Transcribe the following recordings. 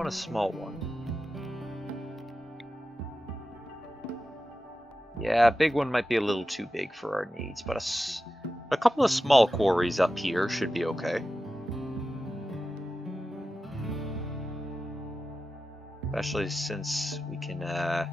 want a small one. Yeah, a big one might be a little too big for our needs, but a, a couple of small quarries up here should be okay. Especially since we can uh,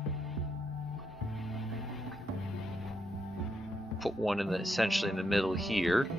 put one in the essentially in the middle here.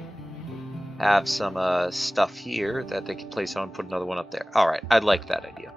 Have some uh, stuff here that they can place on, and put another one up there. Alright, I like that idea.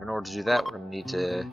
In order to do that, we're going to need to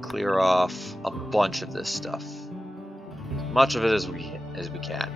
clear off a bunch of this stuff. As much of it as we, as we can.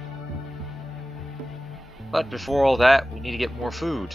But before all that, we need to get more food.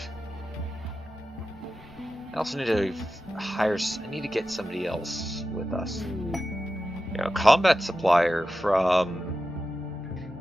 I also need to hire. I need to get somebody else with us. You know, combat supplier from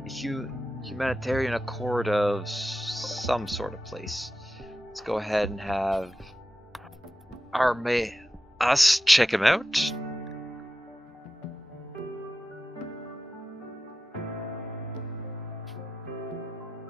the humanitarian accord of some sort of place. Let's go ahead and have our may us check him out.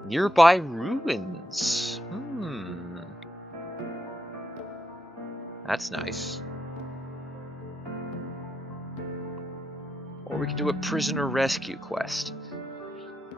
Nearby ruins. Hmm. That's nice. We could do a prisoner rescue quest.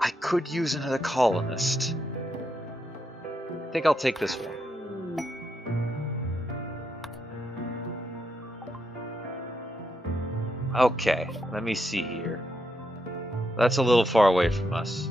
I could use another colonist. I think I'll take this one. Okay, let me see here. That's a little far away from us.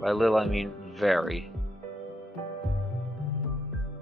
By little, I mean very.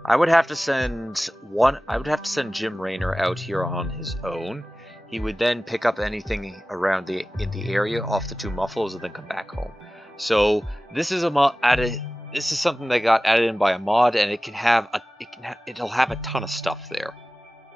I would have to send one. I would have to send Jim Raynor out here on his own. He would then pick up anything around the in the area off the two muffalos and then come back home. So this is a added. This is something that got added in by a mod, and it can have a. It can ha it'll have a ton of stuff there.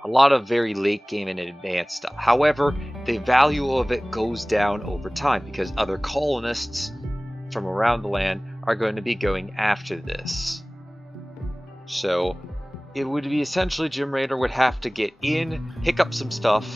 A lot of very late game and advanced stuff. However, the value of it goes down over time because other colonists from around the land are going to be going after this. So it would be essentially Jim Raynor would have to get in, pick up some stuff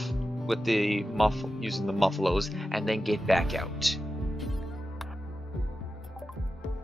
with the muff using the muffalos, and then get back out.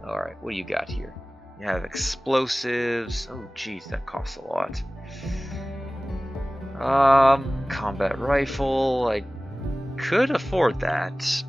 Alright, what do you got here? You have explosives. Oh geez, that costs a lot. Um, combat rifle. I could afford that.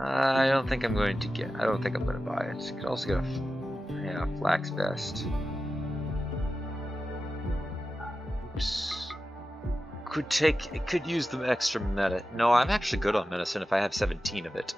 I don't think I'm going to get. I don't think I'm going to buy it. Could also get a yeah flak vest. Could take. Could use the extra meta. No, I'm actually good on medicine if I have 17 of it.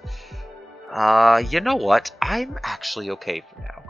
Uh, you know what? I'm actually okay for now.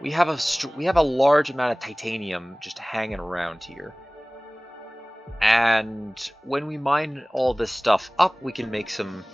We have a we have a large amount of titanium just hanging around here. And when we mine all this stuff up, we can make some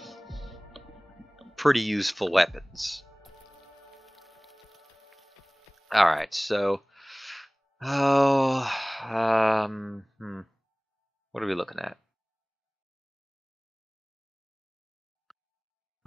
pretty useful weapons. Alright, so... Oh... Um... Hmm. What are we looking at?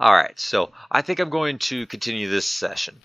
Alright, so I think I'm going to continue this session.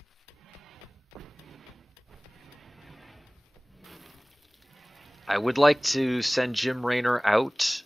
I would like to send Jim Raynor out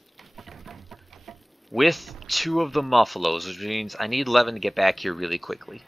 with two of the Muffalos, which means I need Levin to get back here really quickly.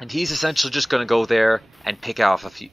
And he's essentially just going to go there and pick off a few...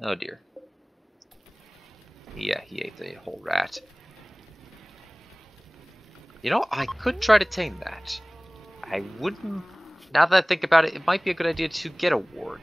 Oh dear. Yeah, he ate the whole rat. You know, I could try to tame that. I wouldn't... Now that I think about it, it might be a good idea to get a warg.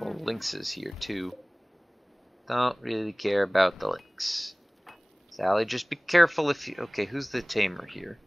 Well, lynxes here too. Don't really care about the lynx. Sally, just be careful if you... Okay, who's the tamer here?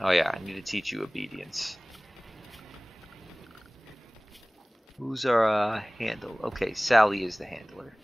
Oh yeah, I need to teach you obedience. Who's our uh, handle? Okay, Sally is the handler.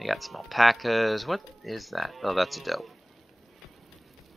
We got some alpacas. What is that? Oh, that's a doe.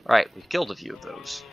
Alright, we've killed a few of those.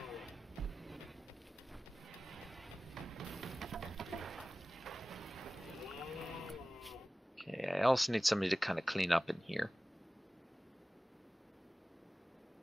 Okay, I also need somebody to kind of clean up in here.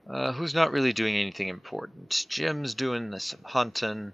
Uh, who's not really doing anything important? Jim's doing some hunting.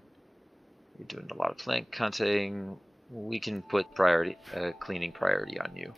You're doing a lot of plant hunting. We can put priority, uh, cleaning priority on you.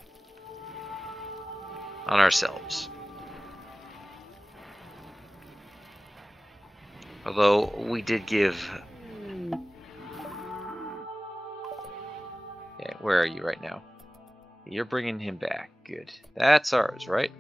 On ourselves. Although we did give. Yeah, where are you right now? You're bringing him back. Good. That's ours, right?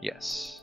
Yes.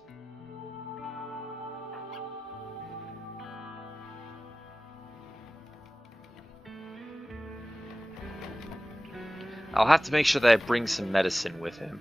I'll have to make sure that I bring some medicine with him.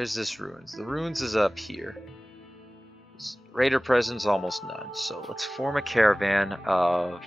Where's this ruins? The ruins is up here. Raider presence almost none. So let's form a caravan of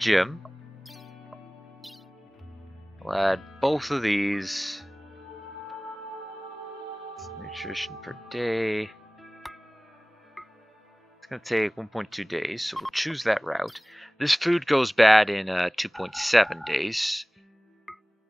Jim. We'll add both of these nutrition per day. It's going to take 1.2 days, so we'll choose that route. This food goes bad in uh, 2.7 days,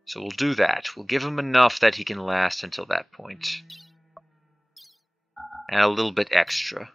so we'll do that. We'll give him enough that he can last until that point. And a little bit extra.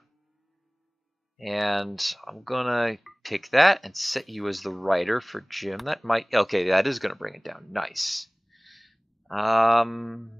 And I'm gonna take that and set you as the writer for Jim. That might okay. That is gonna bring it down. Nice. Um,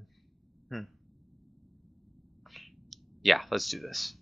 Yeah, let's do this.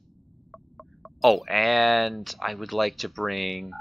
Oh, and I would like to bring...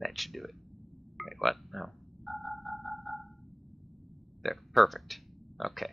That should do it. Wait, what? No. There, perfect. Okay.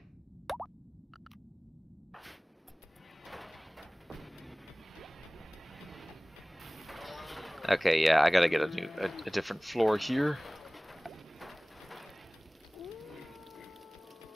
Okay, yeah, I gotta get a new, a, a different floor here.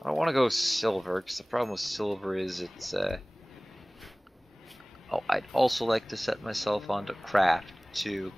I don't want to go silver, because the problem with silver is it's, uh... Oh, I'd also like to set myself onto craft, too.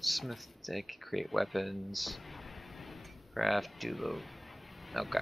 Smith deck, create weapons, craft, do Okay.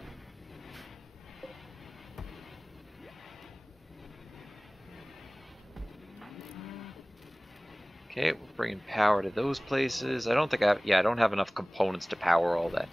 Okay, we're bringing power to those places. I don't think I have, yeah, I don't have enough components to power all that,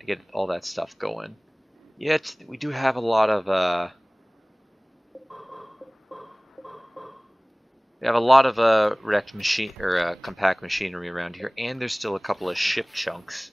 to get all that stuff going. Yet, we do have a lot of, uh, we have a lot of, uh, wrecked machine, or, uh, compact machinery around here, and there's still a couple of ship chunks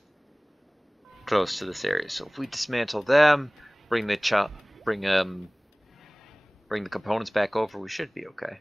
close to this area. So if we dismantle them, bring the bring, um, bring the components back over, we should be okay.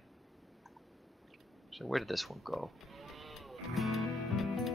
So where did this one go?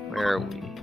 Where are we?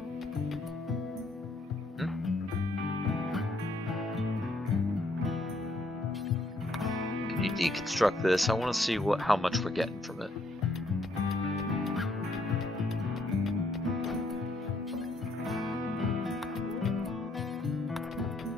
Deconstruct this? I want to see what how much we're getting from it.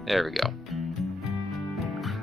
There we go.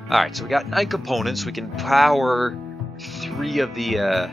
Alright, so we got nine components. We can power three of the uh,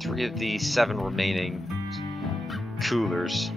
three of the seven remaining coolers.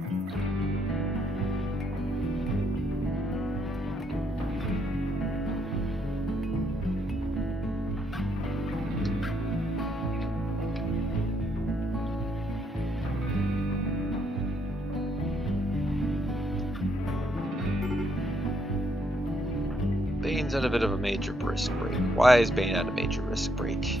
Bit of a major risk break. Why is Bane at a major risk break?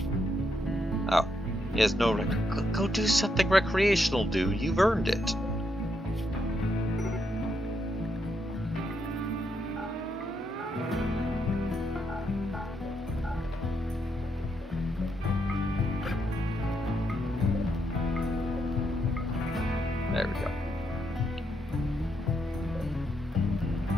Oh, he has no. Go, go do something recreational, dude. You've earned it.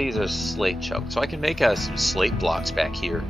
These are slate chunks, so I can make uh, some slate blocks back here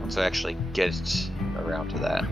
once I actually get around to that.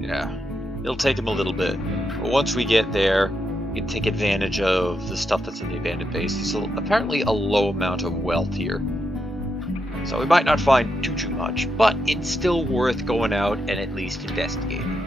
Yeah, it'll take him a little bit. But once we get there, can take advantage of the stuff that's in the abandoned base. There's a, apparently a low amount of wealth here. So we might not find too, too much, but it's still worth going out and at least investigating.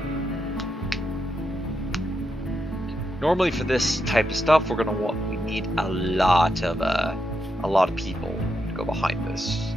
Normally for this type of stuff, we're gonna want, we need a lot of, uh, a lot of people to go behind this.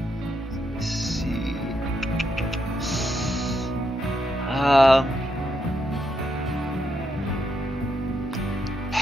Let's see. Uh,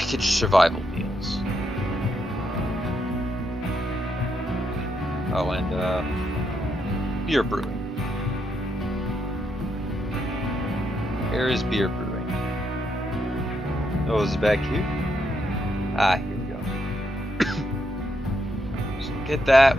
packaged survival meals. Oh, and uh, beer brewing. Where is beer brewing? Oh, is it back here? Ah, here we go. so get that.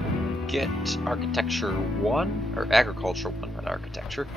Get architecture one or agriculture one, not architecture.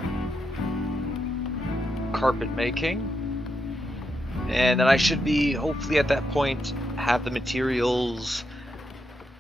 Carpet making. And then I should be, hopefully at that point, have the materials,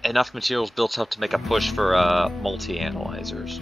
enough materials built up to make a push for uh, multi-analyzers.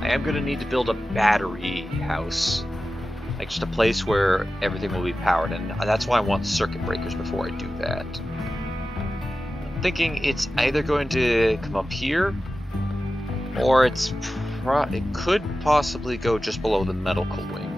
I am going to need to build a battery house. Like just a place where everything will be powered, and that's why I want circuit breakers before I do that. I'm thinking it's either going to come up here, or it's it could possibly go just below the medical wing.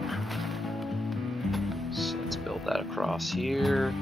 So let's build that across here.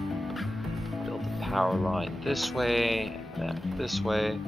Build the power line this way, and then this way.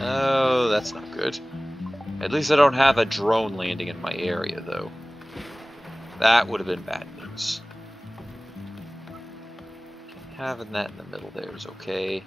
Oh, that's not good. At least I don't have a drone landing in my area, though. That would have been bad news. Having that in the middle there is okay.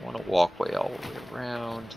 I want a walkway all the way around.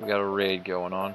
We got a raid going on.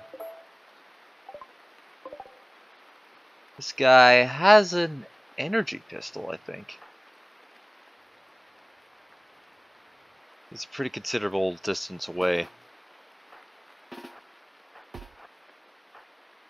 This guy has an energy pistol, I think. He's a pretty considerable distance away.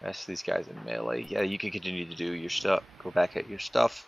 Rest these guys in melee. Yeah, you can continue to do your stuff. Go back at your stuff.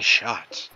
Nice shot.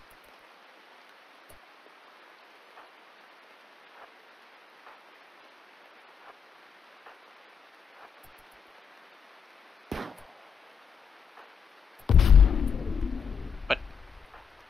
What?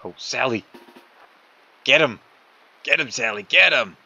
Oh, Sally. Get him. Get him, Sally. Get him.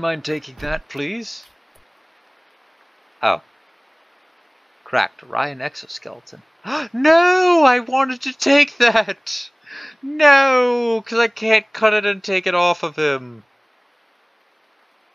Mind taking that, please. Oh. Cracked Orion exoskeleton. no! I wanted to take that! No! Because I can't cut it and take it off of him.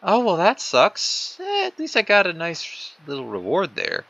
Oh, well, that sucks. Eh, at least I got a nice little reward there.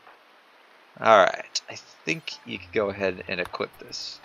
Alright, I think you can go ahead and equip this.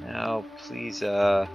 Now, please, uh...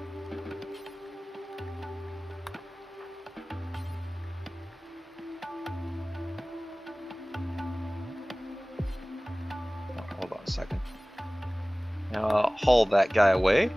second. Now, I'll haul that guy away.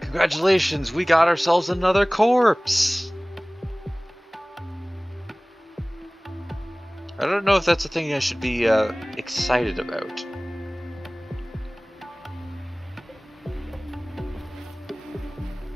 Congratulations, we got ourselves another corpse! I don't know if that's a thing I should be uh, excited about.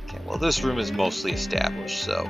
Okay, well this room is mostly established, so...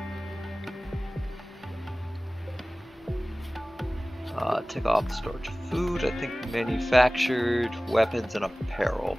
Uh, take off the storage of food, I think manufactured, weapons, and apparel.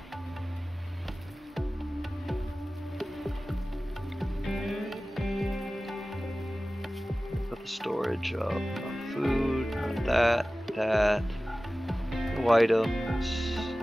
Put the storage of, food, that, that. New items.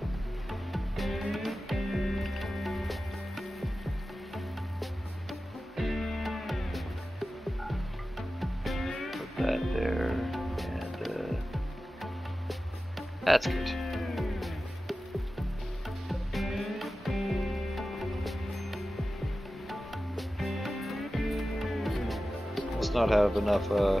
Not have enough. Uh...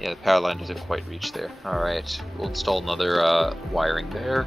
Yeah, the power line doesn't quite reach there. All right, we'll install another uh, wiring there.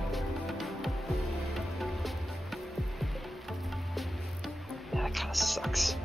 Yeah, that kind of sucks.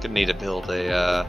Gonna need to build a. Uh...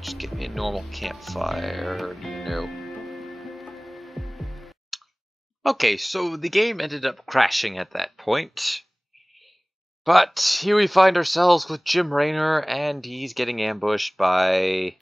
Just get me a normal campfire. Okay, so the game ended up crashing at that point. But here we find ourselves with Jim Raynor, and he's getting ambushed by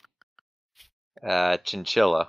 uh, Chinchilla.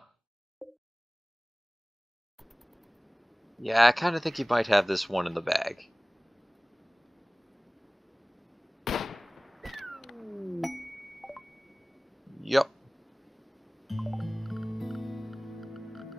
Yeah, I kind of think he might have this one in the bag. Yup.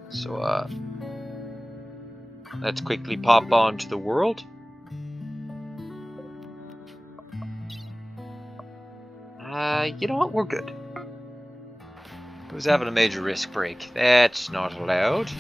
So, uh, let's quickly pop on to the world. Uh, you know what? We're good. Who's having a major risk break? That's not allowed.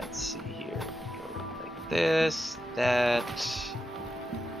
Let's see here. Go like this, that.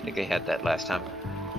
I think I had that last time.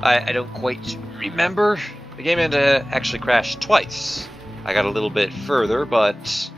I, I don't quite remember. The game had to actually crash twice. I got a little bit further, but...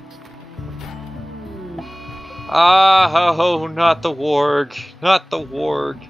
Ah, oh, not the warg. Not the warg.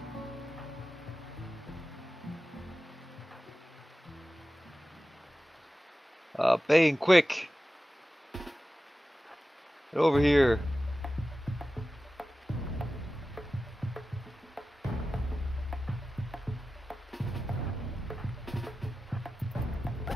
Uh, Bane, quick! Get over here.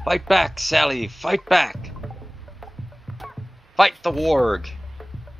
Fight back, Sally! Fight back! Fight the warg!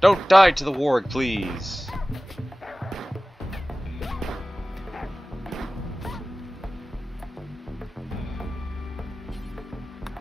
Don't die to the warg, please!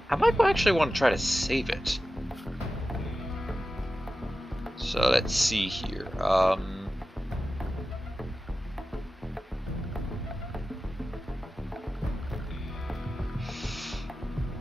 I might actually want to try to save it. So let's see here. Um,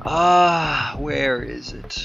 Ah, where is it?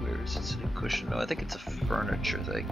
Where is its new cushion? No, I think it's a furniture thing.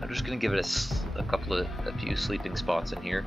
I'm just gonna give it a couple of a few sleeping spots in here.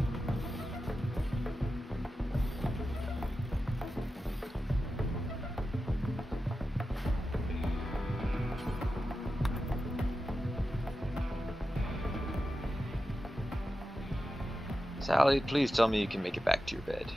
Sally, please tell me you can make it back to your bed.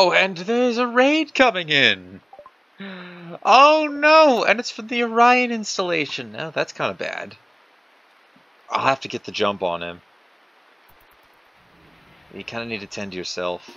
Oh, and there's a raid coming in! Oh no! And it's for the Orion installation. Now that's kind of bad. I'll have to get the jump on him. You kind of need to tend to yourself.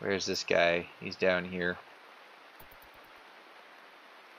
Where's this guy? He's down here.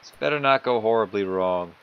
This better not go horribly wrong.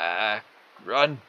Ah, run.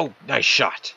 Oh, nice shot.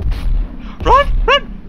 Run, run.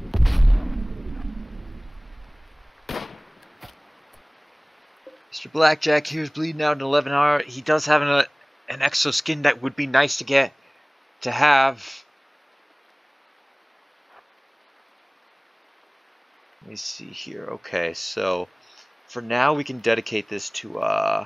Mr. Blackjack here's bleeding out in 11 hour. He does have an, an exo skin that would be nice to get, to have. Let me see here. Okay, so for now we can dedicate this to uh,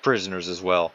prisoners as well.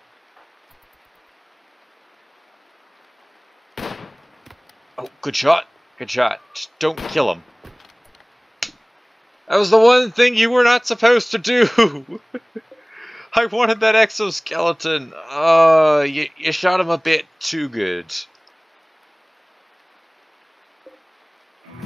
Good shot. Good shot. Just don't kill him. That was the one thing you were not supposed to do. I wanted that exoskeleton. Uh, you, you shot him a bit too good.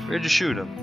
Where'd you shoot him?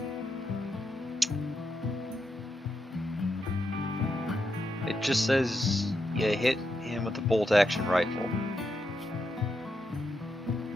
It just says you hit him with a bolt action rifle.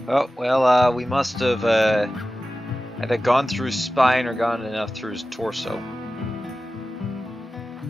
Oh, well, uh, we must have, uh, either gone through his spine or gone enough through his torso.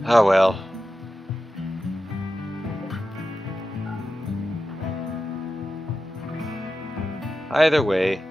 Oh well. Either way,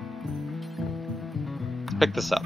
let's pick this up.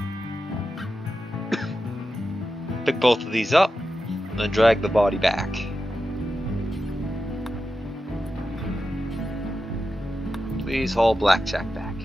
pick both of these up, and then drag the body back. Please haul Blackjack back.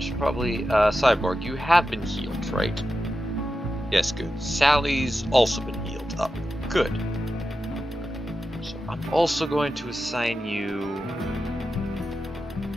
Should probably, uh, Cyborg, you have been healed, right? Yes, good. Sally's also been healed up. Good. So I'm also going to assign you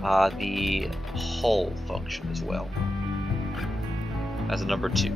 uh, the hull function as well as a number two.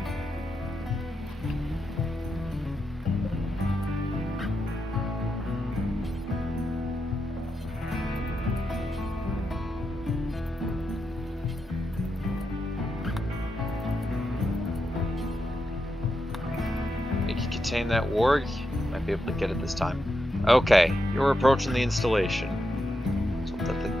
It can contain that warg. Might be able to get it this time. Okay, you're approaching the installation. Let's hope that thing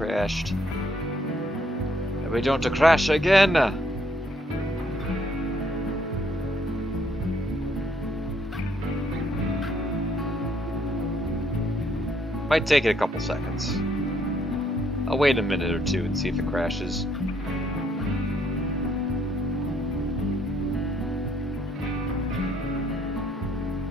crashed. And we don't crash again! Might take it a couple seconds. I'll wait a minute or two and see if it crashes.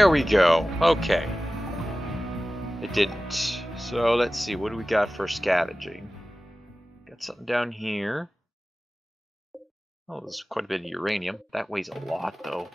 There we go. Okay. It didn't. So let's see. What do we got for scavenging? Got something down here. Oh, there's quite a bit of uranium. That weighs a lot, though.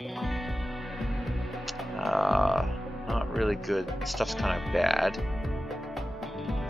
Uh, not really good. Stuff's kind of bad.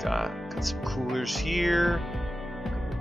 Got, got some coolers here.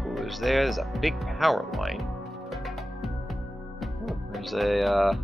Coolers there. There's a big power line. Oh, there's a uh,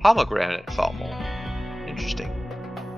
pomegranate funnel. Interesting.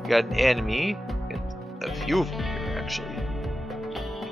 Got an enemy. A few of them here, actually.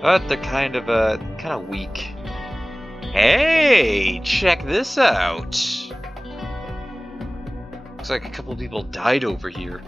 But they're kind of uh, kind of weak. Hey, check this out. Looks like a couple people died over here.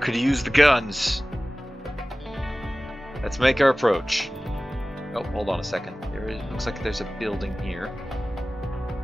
Could use the guns. Let's make our approach. Oh, hold on a second. There is, looks like there's a building here.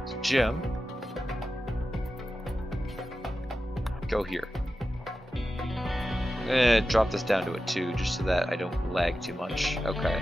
It's Jim. Go here. I'm drop this down to a 2 just so that I don't lag too much. Okay.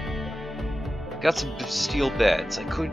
Got some steel beds. I could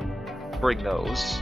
bring those.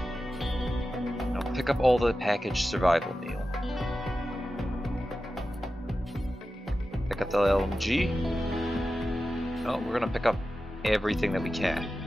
I'll pick up all the packaged survival meal. Pick up the LMG. Oh, we're gonna pick up everything that we can.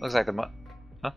Looks like the mu- Huh?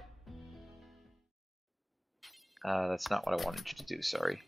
Uh, that's not what I wanted you to do, sorry.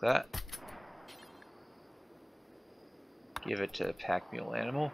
That. Give it to pack mule animal.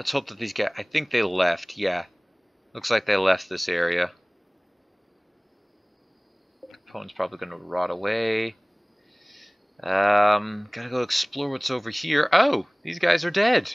Let's hope that these guys, I think they left, yeah. Looks like they left this area. Component's probably going to rot away. Um, gotta go explore what's over here. Oh, these guys are dead.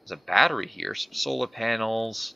There's a battery here, some solar panels,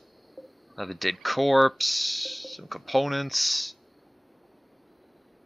another dead corpse, some components.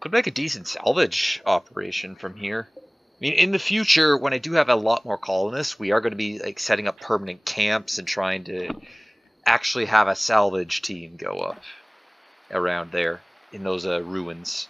Could make a decent salvage operation from here. I mean, in the future, when I do have a lot more colonists, we are going to be like setting up permanent camps and trying to actually have a salvage team go up around there in those uh, ruins.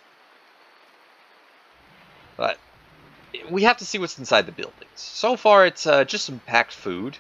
But we have to see what's inside the buildings. So far, it's uh, just some packed food,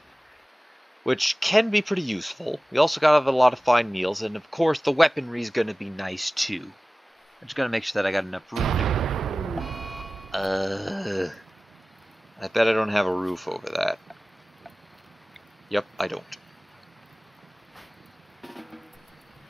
which can be pretty useful. We also got a lot of fine meals, and of course, the weaponry is going to be nice too. I'm just going to make sure that I got enough room. Uh, I bet I don't have a roof over that. Yep, I don't.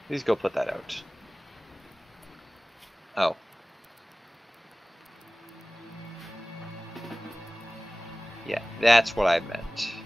Please go put that out. Oh. Yeah, that's what I meant.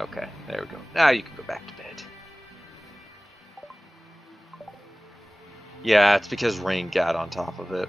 Okay, there we go. Now you can go back to bed. Yeah, it's because rain got on top of it.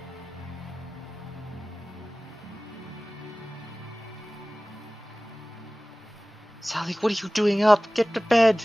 Sally, what are you doing up? Get to bed!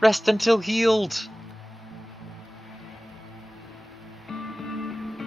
Rest until healed!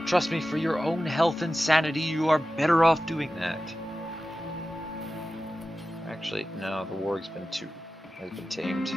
Trust me, for your own health and sanity, you are better off doing that. Actually, no, the warg's been too has been tamed.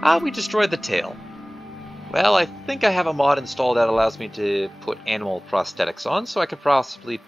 Ah, we destroyed the tail. Well, I think I have a mod installed that allows me to put animal prosthetics on, so I could possibly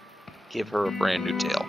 give her a brand new tail.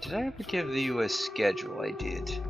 Did I ever give you a schedule? I did.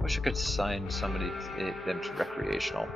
Wish I could assign somebody to, them to recreational.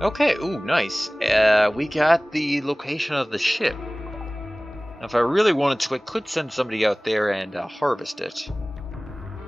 Okay, ooh, nice. Uh, we got the location of the ship. Now, if I really wanted to, I could send somebody out there and uh, harvest it.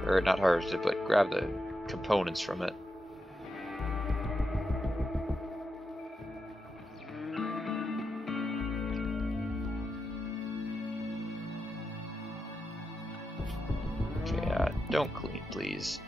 Or not harvest it, but grab the components from it. Please.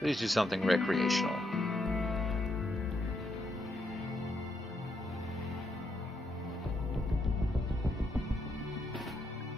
Please do something recreational.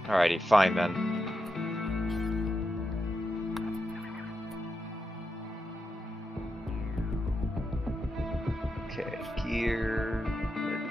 Alrighty, fine then.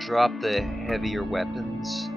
Drop the heavier weapons.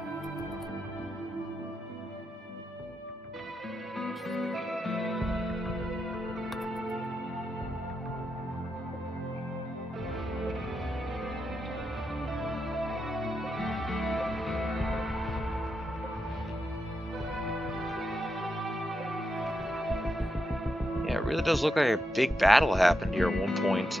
Really does look like a big battle happened here at one point.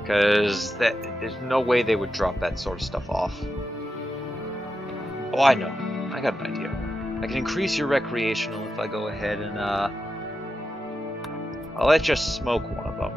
Because that there's no way they would drop that sort of stuff off. Oh, I know. I got an idea. I can increase your recreational if I go ahead and, uh... I'll let you smoke one of them.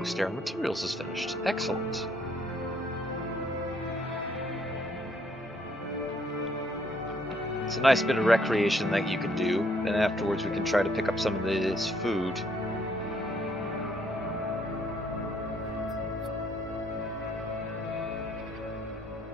Ooh, sterile materials is finished. Excellent. It's a nice bit of recreation that you can do. Then afterwards we can try to pick up some of this food.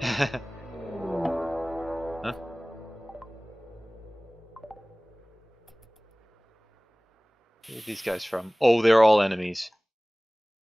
huh? Where are these guys from? Oh, they're all enemies.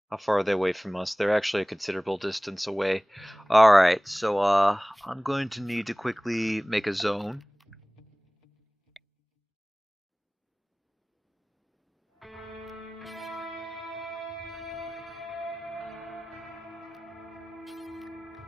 How far are they away from us? They're actually a considerable distance away. Alright, so uh, I'm going to need to quickly make a zone.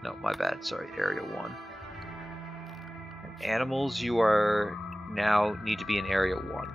No, my bad. Sorry, area one. And animals, you are now need to be in area one.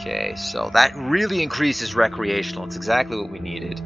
Okay, so that really increases recreational. It's exactly what we needed.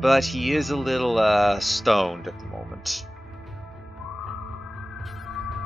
But he is a little uh, stoned at the moment.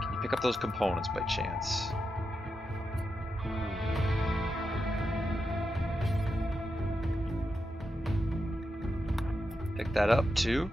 Can you pick up those components by chance? Pick that up too.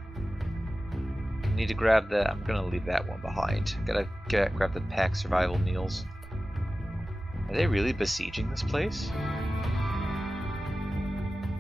Need to grab the. I'm gonna leave that one behind. Gotta get, grab the pack survival meals. Are they really besieging this place?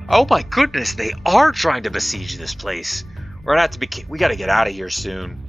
Oh my goodness, they are trying to besiege this place. We're gonna have to be. We gotta get out of here soon.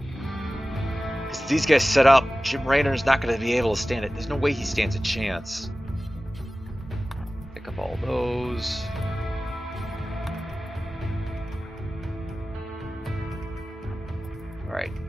Because these guys set up, Jim Raynor's not gonna be able to stand it. There's no way he stands a chance. Pick up all those.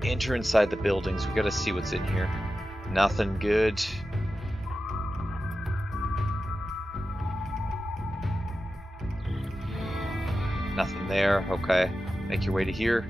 Enter inside the buildings. We gotta see what's in here. Nothing good. Nothing there. Okay. Make your way to here.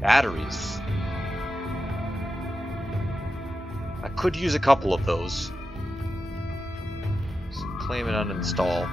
Batteries. I could use a couple of those. So claim and uninstall.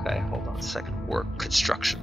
Okay, second. Work construction.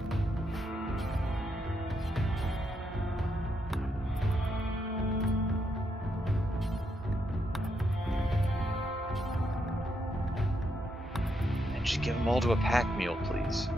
And just give them all to a pack mule, please.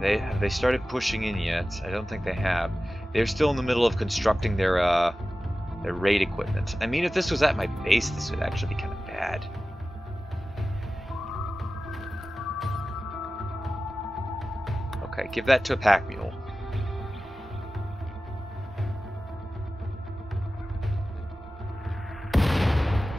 They have they started pushing in yet? I don't think they have. They're still in the middle of constructing their uh, their raid equipment. I mean, if this was at my base, this would actually be kind of bad. Okay, give that to a pack mule.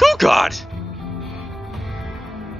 Oh god!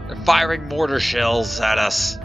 They're firing mortar shells at us.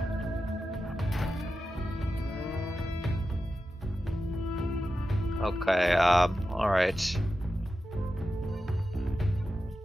Okay, um, alright.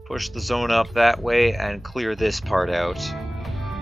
Push the zone up that way and clear this part out.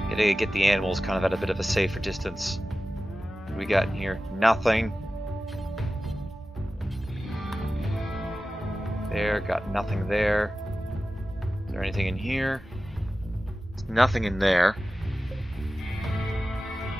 Gotta get the animals kind of at a bit of a safer distance. We got in here? Nothing. There, got nothing there. Is there anything in here? There's nothing in there.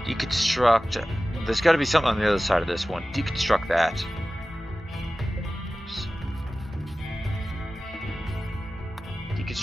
Deconstruct. There's got to be something on the other side of this one. Deconstruct that.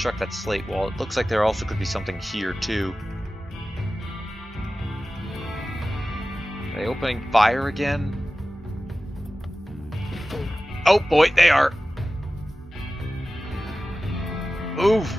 That slate wall. It looks like there also could be something here too. Are they opening fire again? Oh boy, they are. Move.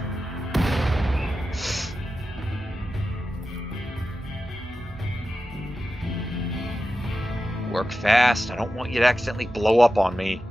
Work fast. I don't want you to accidentally blow up on me.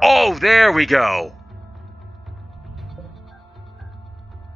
Oh, there we go.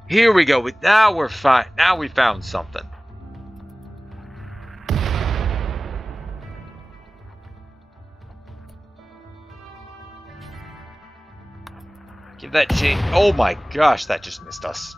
Here we go. Now we're fine. Now we found something. Give that J. Oh my gosh, that just missed us.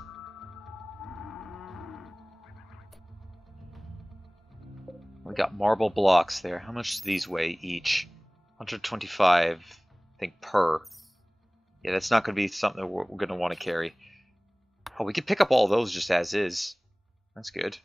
We got marble blocks there. How much do these weigh each? 125, I think, per. Yeah, that's not going to be something that we're, we're going to want to carry. Oh, we could pick up all those just as is. That's good.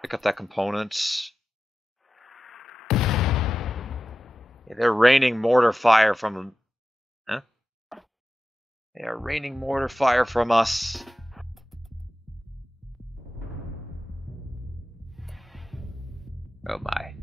Pick up that component. Yeah, they're raining mortar fire from... Huh? They are raining mortar fire from us. Oh my.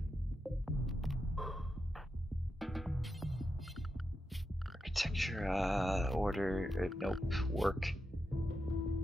Architecture, uh, order, uh, nope, work.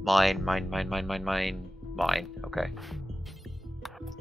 Mine, mine, mine, mine, mine, mine, mine, okay.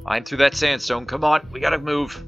Mine through that sandstone, come on, we gotta move.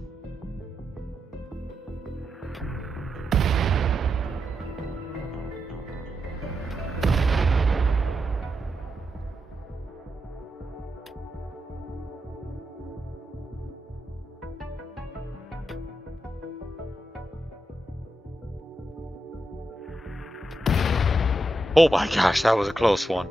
Oh my gosh, that was a close one.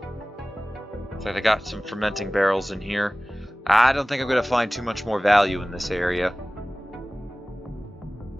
Looks like I got some fermenting barrels in here. I don't think I'm going to find too much more value in this area.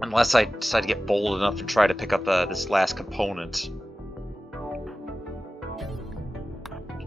Unless I decide to get bold enough and try to pick up uh, this last component.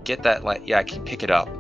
Get that, like, yeah, I can pick it up.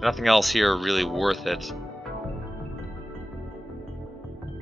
Nothing else here really worth it.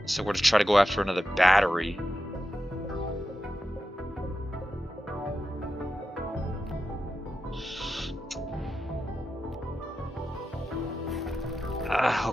So we're going to try to go after another battery.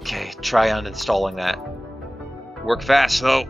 Okay, try uninstalling that. Work fast, though.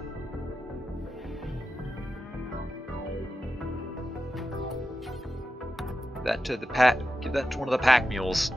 That to the pack. Give that to one of the pack mules.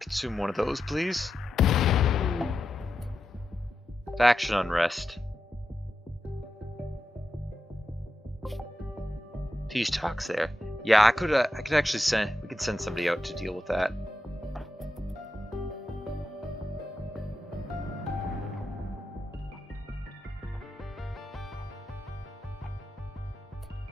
Consume one of those, please. Faction unrest. Peace talks there. Yeah, I could. Uh, I could actually send. We could send somebody out to deal with that.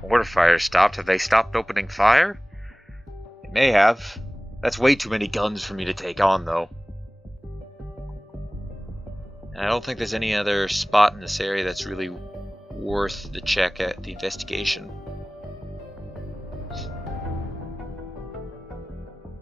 Mortar fire stopped. Have they stopped opening fire? They may have. That's way too many guns for me to take on, though. And I don't think there's any other spot in this area that's really worth the check at the investigation.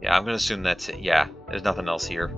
Yeah, I'm gonna assume that's it. Yeah, there's nothing else here.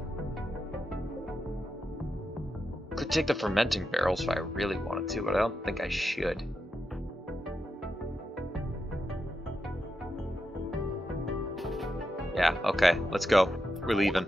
Could take the fermenting barrels if I really wanted to, but I don't think I should. Yeah, okay, let's go. We're leaving.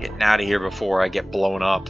Getting out of here before I get blown up.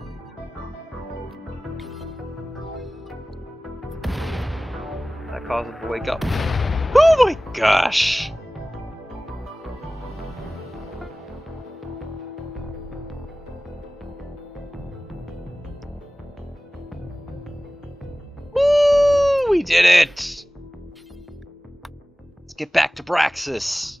Braxis.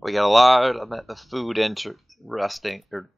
We got a lot of the food enter rusting or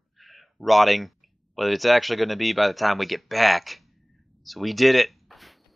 rotting, but it's actually going to be by the time we get back. So we did it.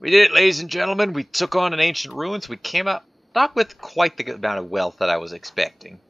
We did it, ladies and gentlemen. We took on an ancient ruins. We came out not with quite the amount of wealth that I was expecting,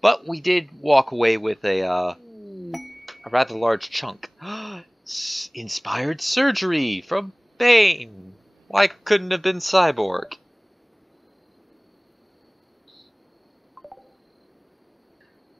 but we did walk away with a uh, a rather large chunk. Inspired surgery from Bane. Why couldn't have been Cyborg?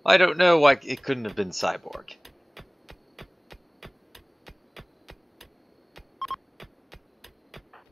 I don't know why it couldn't have been Cyborg.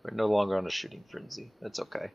We're no longer on a shooting frenzy. That's okay.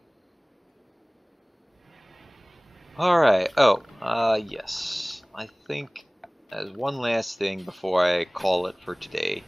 Alright, oh, uh, yes. I think as one last thing before I call it for today,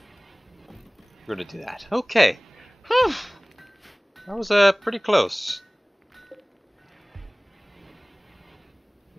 we're gonna do that. Okay. Whew. That was, uh, pretty close.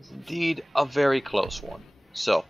Was indeed a very close one. So,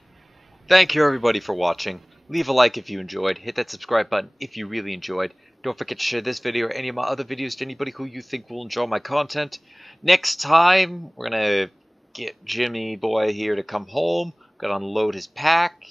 thank you everybody for watching. Leave a like if you enjoyed. Hit that subscribe button if you really enjoyed. Don't forget to share this video or any of my other videos to anybody who you think will enjoy my content. Next time, we're going to get Jimmy boy here to come home. To unload his pack.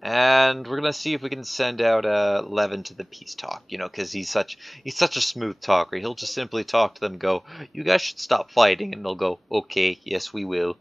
And we're going to see if we can send out uh, Levin to the peace talk. You know, because he's such he's such a smooth talker. He'll just simply talk to them go, you guys should stop fighting. And they'll go, okay, yes we will.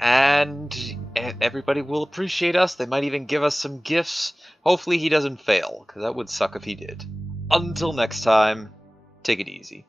And everybody will appreciate us. They might even give us some gifts. Hopefully he doesn't fail, because that would suck if he did. Until next time, take it easy.